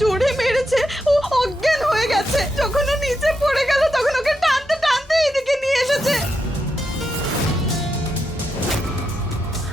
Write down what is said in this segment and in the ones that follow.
জোরে মেরেছে। ও অজ্ঞান হয়ে গেছে। যখন ও নিচে পড়ে গেল, তখন ওকে টানতে টানতে এদিকে নিয়ে এসেছে।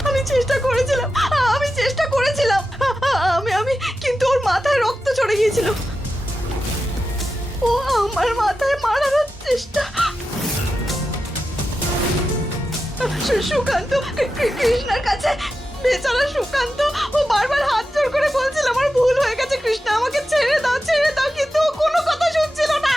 আমি চেষ্টা করেছিলাম, আমি চেষ্টা করেছিলাম, আমি আমি, কিন্তু ওর মাথায় রক্ত চড়ে গিয়েছিল। ও আমার মাথায় মারার চেষ্টা। সুকান্ত কৃষ্ণার কাছে বেচারা সুকান্ত, ও বারবার হাত জোর করে বলছিল, আমার ভুল হয়ে গেছে, কৃষ্ণা, আমাকে ছেড়ে দাও ছেড়ে দাও, কিন্তু কোনো কথা শুনছিল না।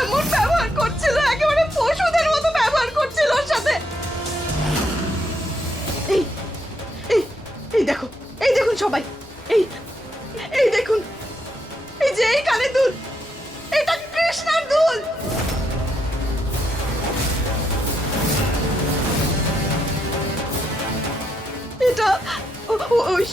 এমন ব্যবহার করছিল, একেবারে পশুদের মতো ব্যবহার করছিল ওর সাথে। এই এই দেখো, এই দেখুন সবাই।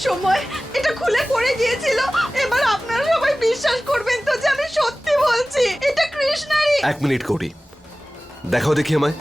সময় এটা খুলে পড়ে গিয়েছিল। এবার আপনারা সবাই বিশ্বাস করবেন তো যে আমি সত্যি বলছি। এটা কৃষ্ণারই এক মিনিট করি দেখাও দেখি আমায়।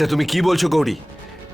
এটা তুমি কি বলছো, গৌরী?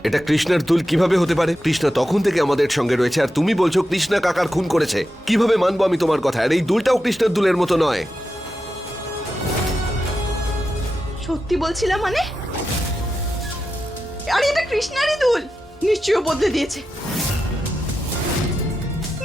এটা কৃষ্ণার দুল কীভাবে হতে পারে? কৃষ্ণা তখন থেকে আমাদের সঙ্গে রয়েছে, আর তুমি বলছো কৃষ্ণা কাকার খুন করেছে। কীভাবে মানবো আমি তোমার কথা? আর এই দুলটাও কৃষ্ণার দুলের মতো নয়। সত্যি বলছিলাম মানে? আরে, এটা কৃষ্ণারই দুল। নিশ্চয়ই বদলে দিয়েছে।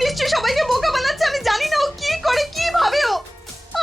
নিশ্চয়ই সবাইকে বোকা বানাচ্ছে, আমি জানি না ও কি করে কি ভাবে ও।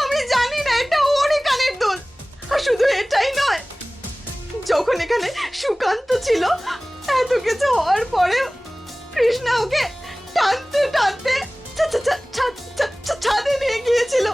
আমি জানি না, এটা ওরই কানের দুল। আর শুধু এটাই নয় যখন এখানে সুকান্ত ছিল এত কিছু হওয়ার পরে কৃষ্ণা ওকে টানতে টানতে ছাদে নিয়ে গিয়েছিল।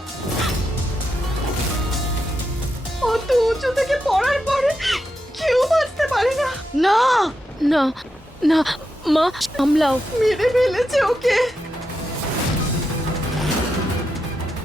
অত উঁচু থেকে পড়ার পরে কেউ বাঁচতে পারে না। না না না মা সামলাও। মেরে ফেলেছে ওকে।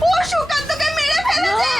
ও সুকান্তকে মেরে ফেলেছে!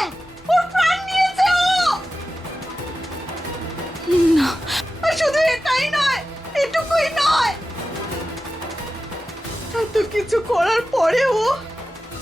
করার ও।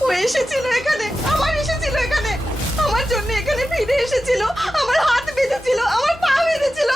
ও এসেছিল এখানে আমার এসেছিল এখানে। আমার জন্য এখানে ফিরে এসেছিল আমার হাত বেঁধেছিল আমার পা বেঁধেছিল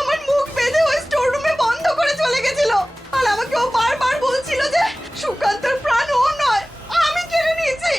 আমার মুখ বেঁধে ওই স্টোর রুমে বন্ধ করে চলে গেছিল। আর আমাকে ও বারবার বলছিল যে সুকান্তর প্রাণ ও নয় আমি কেড়ে নিয়েছি।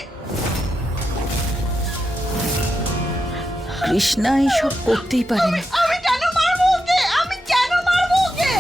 কৃষ্ণা এসব করতেই পারে না আমি কেন মারবো ওকে? আমি কেন মারবো ওকে?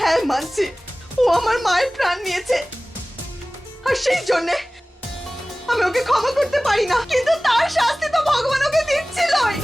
হ্যাঁ মানছি। ও আমার মায়ের নিয়েছে আর সেই জন্যে আমি ওকে ক্ষমা করতে পারি না। কিন্তু তার শাস্তি তো ভগবান ওকে দিচ্ছিলই।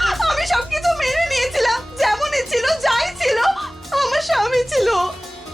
আমি সবকিছু মেনে নিয়েছিলাম। যেমনই ছিল, যাই ছিল, আমার স্বামী ছিল।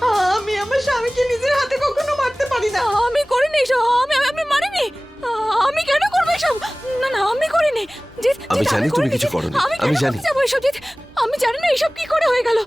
আমি আমার স্বামীকে নিজের হাতে কখনো মারতে পারি না। আমি করিনি আমি আমি- আমি মারিনি। আমি কেন করব এসব? না না আমি করিনি। জিৎ, আমি জানি তুমি কিছু। করোনি। আমি জানি। যাব এসব জিৎ? আমি জানি না এসব কি করে হয়ে গেল।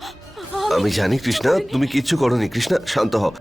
আমি জানি কৃষ্ণা তুমি কিচ্ছু করনি। কৃষ্ণা শান্ত হও।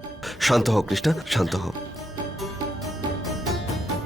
শান্ত হও কৃষ্ণা শান্ত হও।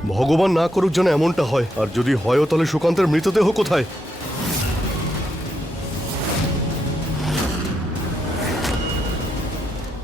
ভগবান না করুক যেন এমনটা হয়। আর যদি হয়ও তাহলে সুকান্তের মৃতদেহ কোথায়?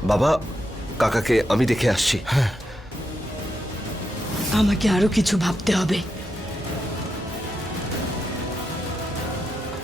বাবা কাকাকে আমি দেখে আসছি। আমাকে আরও কিছু ভাবতে হবে।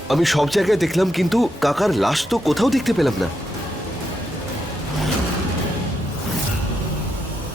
আমি সব জায়গায় দেখলাম কিন্তু কাকার লাশ তো কোথাও দেখতে পেলাম না।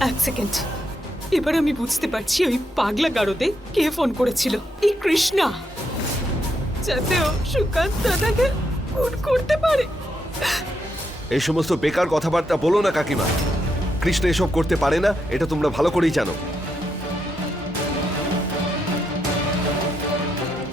এক সেকেন্ড। এবার আমি বুঝতে পারছি ওই পাগলা গারদে কে ফোন করেছিল। এই কৃষ্ণা। যাতে ও সুকান্ত দাদাকে খুন করতে পারে। এই সমস্ত বেকার কথাবার্তা বলো না কাকিমা। কৃষ্ণ এসব করতে পারে না এটা তোমরা ভালো করেই জানো।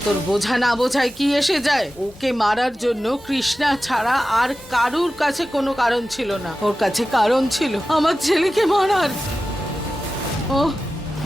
তোর বোঝা না বোঝায় কি এসে যায়? ওকে মারার জন্য কৃষ্ণা ছাড়া আর কারুর কাছে কোনো কারণ ছিল না। ওর কাছে কারণ ছিল আমার ছেলেকে মারার। ও,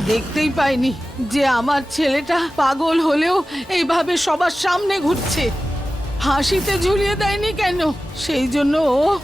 দেখতেই পাইনি যে আমার ছেলেটা পাগল হলেও এইভাবে সবার সামনে ঘুরছে। হাসিতে ঝুলিয়ে দেয়নি কেন? সেই জন্য ও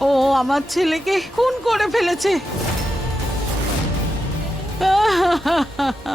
ও আমার ছেলেকে খুন করে ফেলেছে।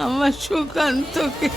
আমার সুকান্তকে।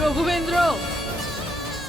রঘুবেন্দ্র,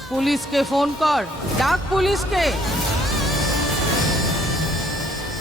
পুলিশকে ফোন কর। ডাক পুলিশকে।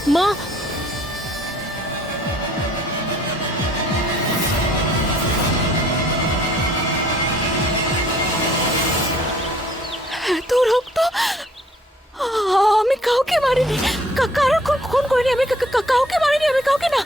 মা। আমি কাউকে মারিনি। কারোর খুন করিনি আমি। কাউকে মারিনি আমি, কাউকে না।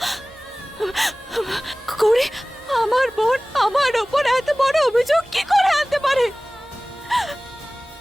করে আমার বোন আমার ওপর এত বড় অভিযোগ কি করে আনতে পারে?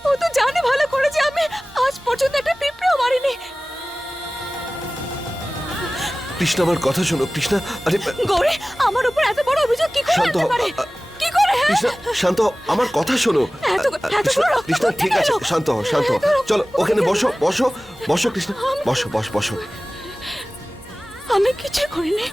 ও তো জানে ভালো করে যে আমি আজ পর্যন্ত একটা পিঁপড়েও মারিনি। কৃষ্ণা আমার কথা শোনো কৃষ্ণা। আরে গৌরী আমার উপর এত বড় অভিযোগ কি করে শান্ত আনতে। পারে? কি করে হ্যাঁ? কৃষ্ণা শান্ত হও, আমার কথা শোনো। এত- এত কৃষ্ণা- বড় রক্ত কৃষ্ণা ঠিক আছে এলো? শান্ত হও শান্ত হও। এত রক্ত চলো ওখানে বসো বসো বসো কৃষ্ণা। বসো বস বসো। আমি কিছু করিনি।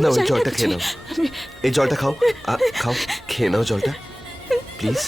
না ওই জলটা খেয়ে নাও। এই জলটা খাও। আ, খাও। খেয়ে নাও জলটা। প্লিজ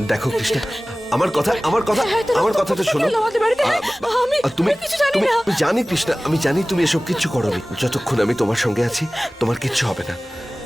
দেখো কৃষ্ণা আমার কথা আমার কথা হ্যাঁ, আমার কথাটা শোনো? আ, আ, তুমি কিছু তুমি জানি কৃষ্ণা আমি জানি তুমি এসব কিচ্ছু করোনি। যতক্ষণ আমি তোমার সঙ্গে আছি তোমার কিচ্ছু হবে না।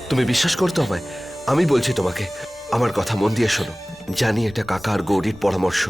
তুমি বিশ্বাস করতো আমায়। আমি বলছি তোমাকে আমার কথা মন দিয়ে শোনো। জানি এটা কাকা আর গৌরীর পরামর্শ।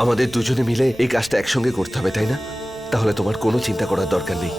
আমাদের দুজনে মিলে এই কাজটা একসঙ্গে করতে হবে, তাই না? তাহলে তোমার কোনো চিন্তা করার দরকার নেই।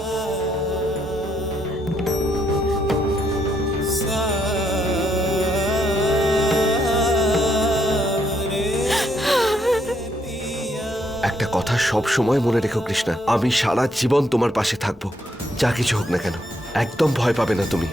একটা কথা সব সময় মনে রেখো, কৃষ্ণা। আমি সারা জীবন তোমার পাশে থাকব। যা কিছু হোক না কেন। একদম ভয় পাবে না তুমি।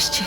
আসছি।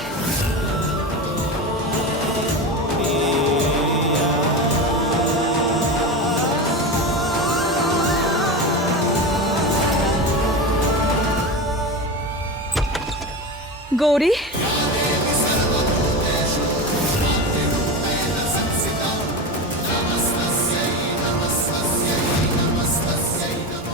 গৌরী?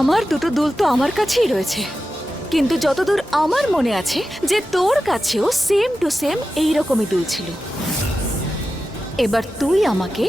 আমার দুটো দুল তো আমার কাছেই রয়েছে। কিন্তু যতদূর আমার মনে আছে যে তোর কাছেও সেম টু সেম এই রকমই দুল ছিল। এবার তুই আমাকে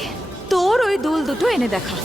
তোর ওই দুল দুটো এনে দেখা।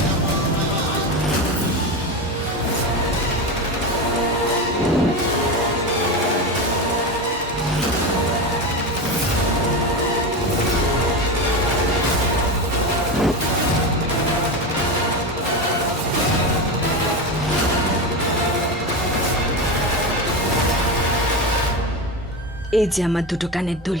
এই যে আমার দুটো কানের দুল।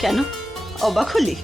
কেন? অবাক হলি?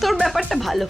তোর ব্যাপারটা ভালো।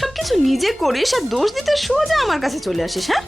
সবকিছু নিজে করিস আর দোষ দিতে সোজা আমার কাছে চলে আসিস হ্যাঁ?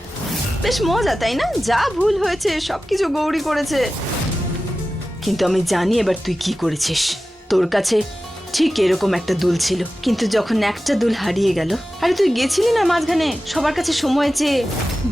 বেশ মজা, তাই না? যা ভুল হয়েছে, সবকিছু গৌরী করেছে। কিন্তু আমি জানি এবার তুই কি করেছিস। তোর কাছে ঠিক এরকম একটা দুল ছিল। কিন্তু যখন একটা দুল হারিয়ে গেল, আরে তুই গেছিলি না মাঝখানে? সবার কাছে সময় চেয়ে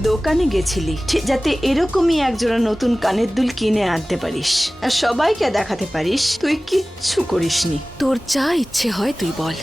দোকানে গেছিলি যাতে এরকমই একজোড়া নতুন কানের দুল কিনে আনতে পারিস। আর সবাইকে দেখাতে পারিস, তুই কিচ্ছু করিসনি। তোর যা ইচ্ছে হয় তুই বল।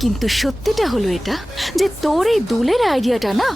কিন্তু সত্যিটা হলো এটা, যে তোর এই দুলের আইডিয়াটা না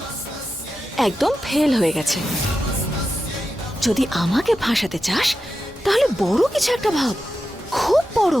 একদম ফেল হয়ে গেছে। যদি আমাকে ফাঁসাতে চাস, তাহলে বড় কিছু একটা ভাব। খুব বড়।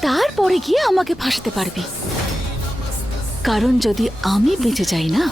তারপরে গিয়ে আমাকে ফাঁসাতে পারবি। কারণ যদি আমি বেঁচে যাই না,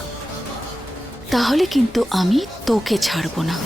তাহলে কিন্তু আমি তোকে ছাড়ব না।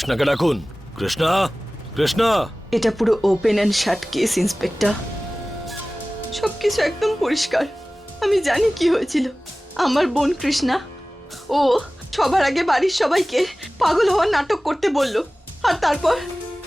কৃষ্ণাকে ডাকুন। কৃষ্ণা কৃষ্ণা। এটা পুরো open and shut case inspector সবকিছু একদম পরিষ্কার। আমি জানি কি হয়েছিল। আমার বোন কৃষ্ণা। ও সবার আগে বাড়ির সবাইকে পাগল হওয়ার নাটক করতে বলল। আর তারপর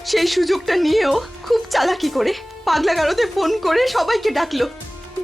সেই সুযোগটা নিয়েও খুব চালাকি করে পাগলা গারোতে ফোন করে সবাইকে ডাকলো,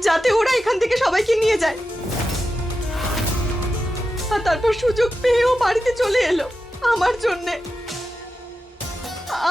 যাতে ওরা এখান থেকে সবাইকে নিয়ে যায়। আর তারপর সুযোগ পেয়েও বাড়িতে চলে এলো আমার জন্যে।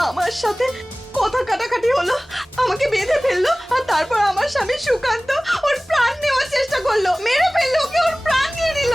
আমার সাথে কথা কাটাকাটি হলো, আমাকে বেঁধে ফেলল, আর তারপর আমার স্বামী সুকান্ত ওর প্রাণ নেওয়ার চেষ্টা করল। মেরে ফেলল, ওকে ওর প্রাণ নিয়ে নিল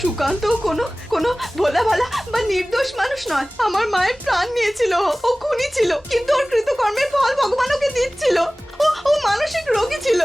সুকান্ত কোনো কোনো ভোলা ভালা বা নির্দোষ মানুষ নয়। আমার মায়ের প্রাণ নিয়েছিল ও। খুনি ছিল, কিন্তু ওর কৃতকর্মের ফল ভগবান ওকে দিচ্ছিল। ও ও মানসিক রোগী ছিল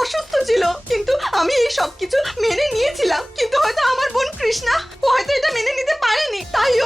অসুস্থ ছিল, কিন্তু আমি এই সব কিছু মেনে নিয়েছিলাম। কিন্তু হয়তো আমার বোন কৃষ্ণা, ও হয়তো এটা মেনে নিতে পারেনি। তাই ও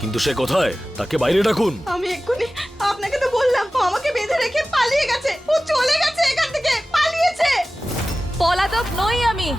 কিন্তু সে কোথায়? তাকে বাইরে ডাকুন। আমি এক্ষুনি আপনাকে তো বললাম ও আমাকে বেঁধে রেখে পালিয়ে গেছে। ও চলে গেছে এখান থেকে পালিয়েছে। পলাতক নই আমি।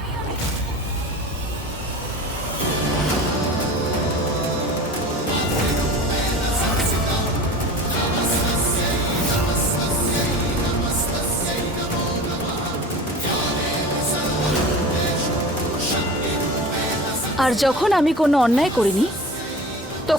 আর যখন আমি কোনো অন্যায় করিনি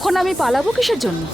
তখন আমি পালাবো কিসের জন্য?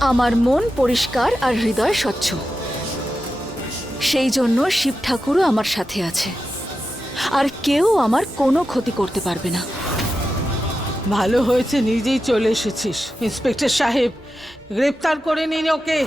আমার মন পরিষ্কার আর হৃদয় স্বচ্ছ। সেই জন্য শিব ঠাকুরও আমার সাথে আছে। আর কেউ আমার কোনো ক্ষতি করতে পারবে না। ভালো হয়েছে নিজেই চলে এসেছিস। ইন্সপেক্টর সাহেব গ্রেপ্তার করে নিন ওকে।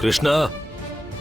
কৃষ্ণা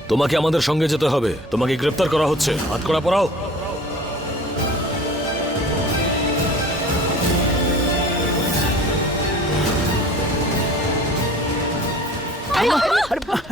তোমাকে আমাদের সঙ্গে যেতে হবে। তোমাকে গ্রেপ্তার করা হচ্ছে। হাত করা পড়াও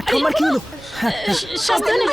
ঠাম্মার কি হলো? সাবধানে।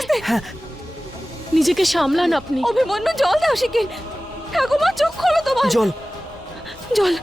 নিজেকে সামলান আপনি। অভিমন্যু জল দাও শিখিন ঠাকুমা চোখ খোলো তোমার। জল। জল।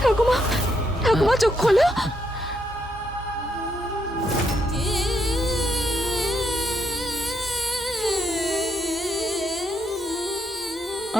ঠাকুমা ঠাকুমা চোখ খোলো।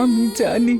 আমি জানি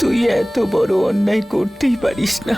তুই এত বড় অন্যায় করতেই পারিস না।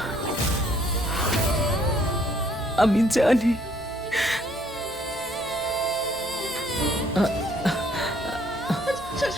আমি জানি।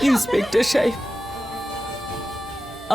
ইন্সপেক্টর সাহেব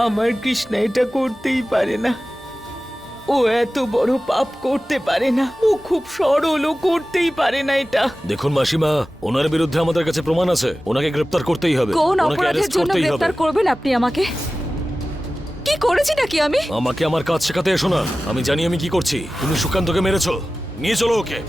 আমার কৃষ্ণা এটা করতেই পারে না। ও এত বড় পাপ করতে পারে না। ও খুব সরল ও করতেই পারে না এটা। দেখুন মাসিমা ওনার বিরুদ্ধে আমাদের কাছে প্রমাণ আছে। ওনাকে গ্রেপ্তার করতেই হবে। কোন অপরাধের জন্য গ্রেফতার করবেন আপনি আমাকে? কি করেছি নাকি আমি? আমাকে আমার কাজ শেখাতে এসো না। আমি জানি আমি কি করছি। তুমি সুকান্তকে মেরেছো। নিয়ে চলো ওকে।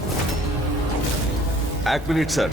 এক মিনিট স্যার।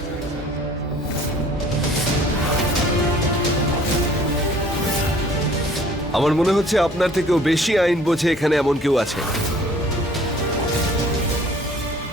আমার মনে হচ্ছে আপনার থেকেও বেশি আইন বোঝে এখানে এমন কেউ আছে।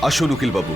আসুন উকিল বাবু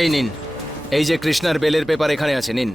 এই নিন। এই যে কৃষ্ণার বেলের পেপার এখানে আছে নিন।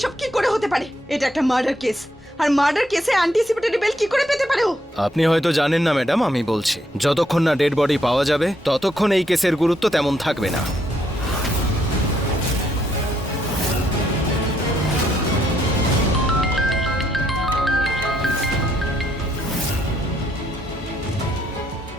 এইসব কি করে হতে পারে? এটা একটা মার্ডার কেস আর মার্ডার কেসে অ্যান্টিসিপেটরি বেল কি করে পেতে পারে ও? আপনি হয়তো জানেন না ম্যাডাম আমি বলছি। যতক্ষণ না ডেড বডি পাওয়া যাবে ততক্ষণ এই কেসের গুরুত্ব তেমন থাকবে না।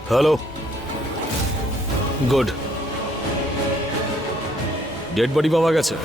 হ্যালো গুড ডেড বডি পাওয়া গেছে?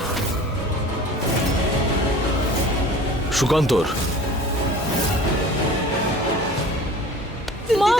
সুকান্তর। মা!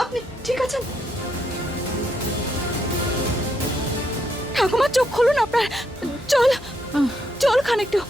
আপনি ঠিক আছেন? ঠাকুমা চোখ খুলুন আপনার। চল চল খানিকটু।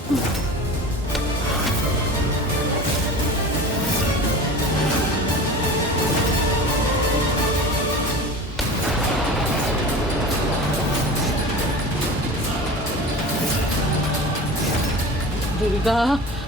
দুর্গা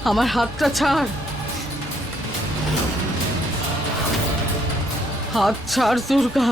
আমার হাতটা ছাড়। হাত ছাড় দুর্গা।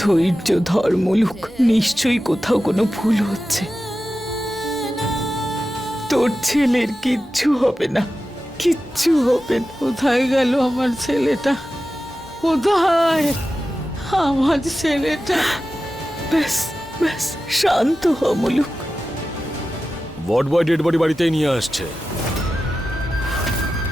ধৈর্য ধর মুলুক নিশ্চয়ই কোথাও কোনো ভুল হচ্ছে। তোর ছেলের কিচ্ছু হবে না কিচ্ছু হবে কোথায় গেল আমার ছেলেটা? কোথায় আমার ছেলেটা। ব্যাস ব্যাস, শান্ত হ, মুলুক। ওয়ার্ড বয় ডেড বডি বাড়িতেই নিয়ে আসছে।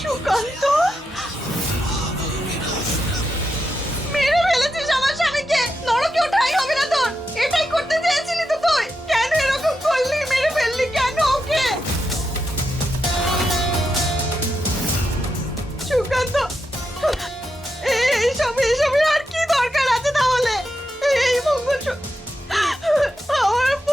সুকান্ত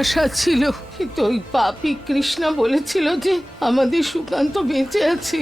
আশা ছিল, কিন্তু ওই পাপি কৃষ্ণা বলেছিল যে আমাদের সুকান্ত বেঁচে আছে।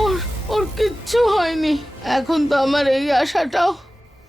ওর ওর কিচ্ছু হয়নি। এখন তো আমার এই আশাটাও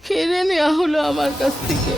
কেড়ে নেওয়া হলো আমার কাছ থেকে।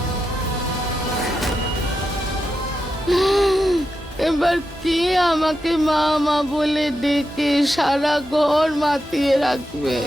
এবার কে আমাকে মা মা বলে ডেকে সারা ঘর মাতিয়ে রাখবে?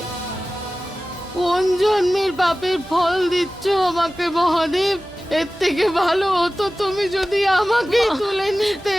কোন জন্মের পাপের ফল দিচ্ছ আমাকে মহাদেব? এর থেকে ভালো হতো তুমি যদি আমাকে তুলে নিতে।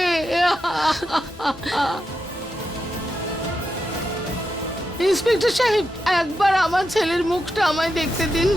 ইন্সপেক্টর সাহেব, একবার আমার ছেলের মুখটা আমায় দেখতে দিন।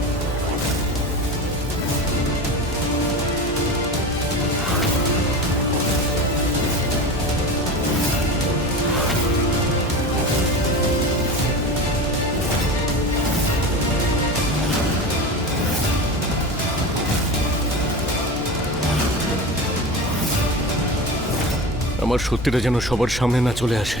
আমার সত্যিটা যেন সবার সামনে না চলে আসে।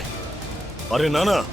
আরে না না।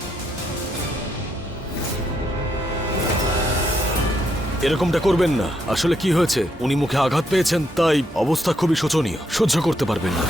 এরকমটা করবেন না। আসলে কি হয়েছে? উনি মুখে আঘাত পেয়েছেন তাই অবস্থা খুবই শোচনীয়। সহ্য করতে পারবেন না।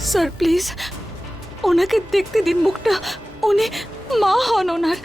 Sir please. ওনাকে দেখতে দিন মুখটা। উনি মা হন ওনার।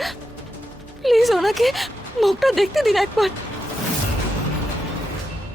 প্লিজ ওনাকে মুখটা দেখতে দিন একবার।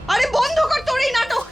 আরে বন্ধ কর তোর এই নাটক।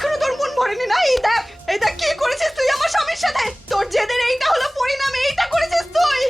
এখনও তোর মন ভরেনি না? এই দেখ, এই কি করেছিস তুই আমার স্বামীর সাথে? তোর জেদের এইটা হলো পরিণাম, এইটা করেছিস তুই?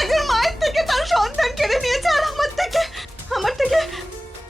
একজন মায়ের থেকে তার সন্তান কেড়ে নিয়েছে আর আমার থেকে আমার থেকে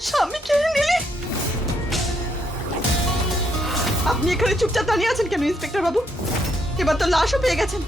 স্বামী কেড়ে নিলি? আপনি এখানে চুপচাপ দাঁড়িয়ে আছেন কেন, ইন্সপেক্টর বাবু? এবার তো লাশও পেয়ে গেছেন।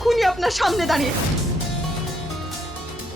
খুনি আপনার সামনে দাঁড়িয়ে।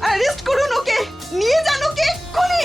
অ্যারেস্ট করুন ওকে, নিয়ে যান ওকে খুনি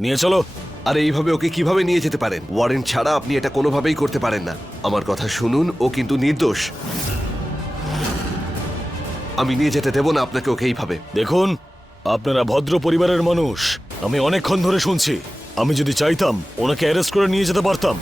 নিয়ে চলো। আর এইভাবে ওকে কীভাবে নিয়ে যেতে পারেন? ওয়ারেন্ট ছাড়া আপনি এটা কোনোভাবেই করতে পারেন না। আমার কথা শুনুন, ও কিন্তু নির্দোষ। আমি নিয়ে যেতে দেব না আপনাকে ওকে এইভাবে। দেখুন, আপনারা ভদ্র পরিবারের মানুষ। আমি অনেকক্ষণ ধরে শুনছি। আমি যদি চাইতাম, ওনাকে অ্যারেস্ট করে নিয়ে যেতে পারতাম।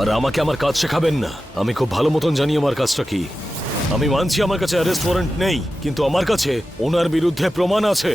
আর আমাকে আমার কাজ শেখাবেন না। আমি খুব ভালো মতন জানি আমার কাজটা কি। আমি মানছি আমার কাছে অ্যারেস্ট ওয়ারেন্ট নেই, কিন্তু আমার কাছে ওনার বিরুদ্ধে প্রমাণ আছে।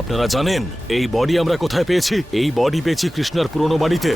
আপনারা জানেন এই বডি আমরা কোথায় পেয়েছি? এই বডি পেয়েছি কৃষ্ণার পুরনো বাড়িতে।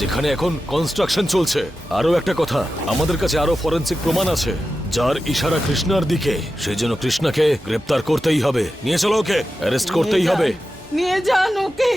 যেখানে এখন কনস্ট্রাকশন চলছে। আরও একটা কথা আমাদের কাছে আরও ফরেন্সিক প্রমাণ আছে যার ইশারা কৃষ্ণার দিকে। সেই জন্য কৃষ্ণাকে গ্রেপ্তার করতেই হবে। নিয়ে চলো ওকে অ্যারেস্ট করতেই হবে। নিয়ে যান ওকে।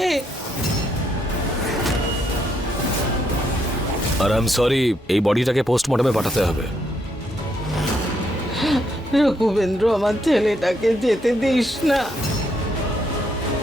আর আই এম সরি এই বডিটাকে পোস্টমর্টমে পাঠাতে হবে। রঘুবেন্দ্র আমার ছেলেটাকে যেতে দিস না।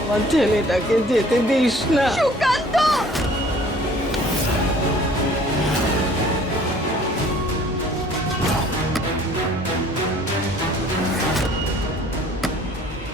আমার ছেলেটাকে যেতে দিস না। সুকান্ত!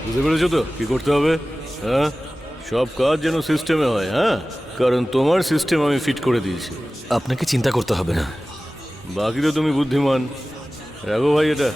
বুঝতে পেরেছ তো? কি করতে হবে? হ্যাঁ? সব কাজ যেন সিস্টেমে হয় হ্যাঁ? কারণ তোমার সিস্টেম আমি ফিট করে দিয়েছি। আপনাকে চিন্তা করতে হবে না। বাকি তো তুমি বুদ্ধিমান। রাখো ভাই এটা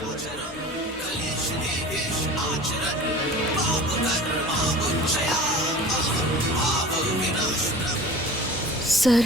স্যার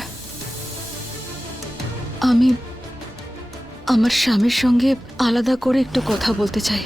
আমি আমার স্বামীর সঙ্গে আলাদা করে একটু কথা বলতে চাই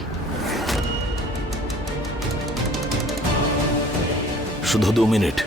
শুধু দু মিনিট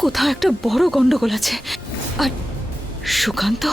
কোথাও একটা বড় গন্ডগোল আছে। আর সুকান্ত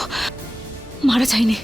মারা যায়নি।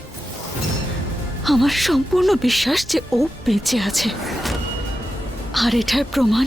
আমার সম্পূর্ণ বিশ্বাস যে ও বেঁচে আছে। আর এটার প্রমাণ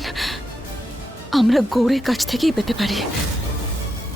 আমরা গৌরের কাছ থেকেই পেতে পারি।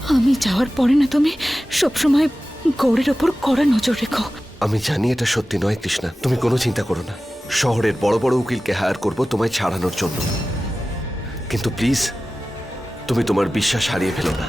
আমি যাওয়ার পরে না তুমি সবসময় গৌরের ওপর কড়া নজর রেখো। আমি জানি এটা সত্যি নয়, কৃষ্ণা। তুমি কোনো চিন্তা করো না। শহরের বড় বড় উকিলকে হায়ার করব তোমায় ছাড়ানোর জন্য। কিন্তু প্লিজ তুমি তোমার বিশ্বাস হারিয়ে ফেলো না।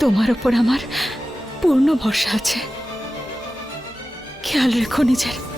তোমার উপর আমার পূর্ণ ভরসা আছে। খেয়াল রেখো নিজের।